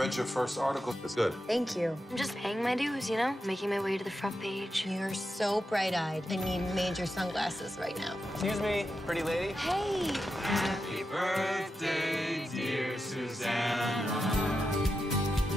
read your first article. It's good. Thank you. I'm just paying my dues, you know? Making my way to the front page. You're so bright-eyed. I need major sunglasses right now. Excuse me, pretty lady. Hey! Happy birthday, dear Susannah.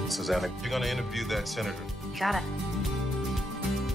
Susannah, you're gonna interview that senator. Got it.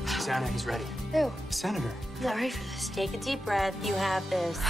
Susannah, he's ready. Who? Senator. I'm not ready for this. Take a deep breath. You have this.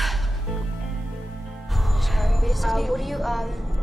Uh, what do you, um...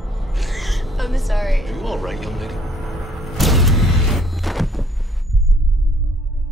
I'm sorry. Are you all right, young lady?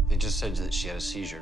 They just said that she had a seizure.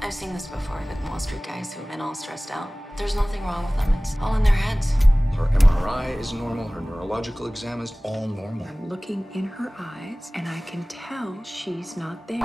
I've seen this before with Wall Street guys who've been all stressed out. There's nothing wrong with them. It's all in their heads. Her MRI is normal. Her neurological exam is all normal. I'm looking in her eyes, and I can tell she's not there.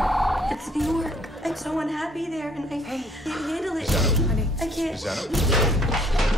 It's New York. I'm so unhappy there, and I can't handle it. Honey, I can't. Susannah? The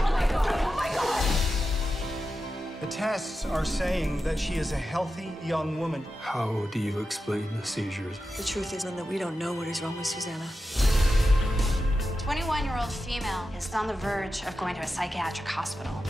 tests are saying that she is a healthy young woman. How do you explain the seizures? The truth is that we don't know what is wrong with Susannah. 21 year old female is on the verge of going to a psychiatric hospital.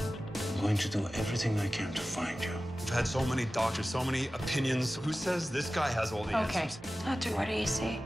I'm going to do everything I can to find you. I've had so many doctors, so many opinions. Who says this guy has all the Okay. answers? Doctor, what do you see?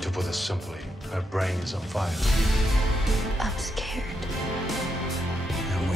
To put it simply, her brain is on fire. I'm scared.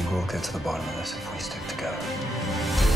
And we will get to the bottom of this if we stick together.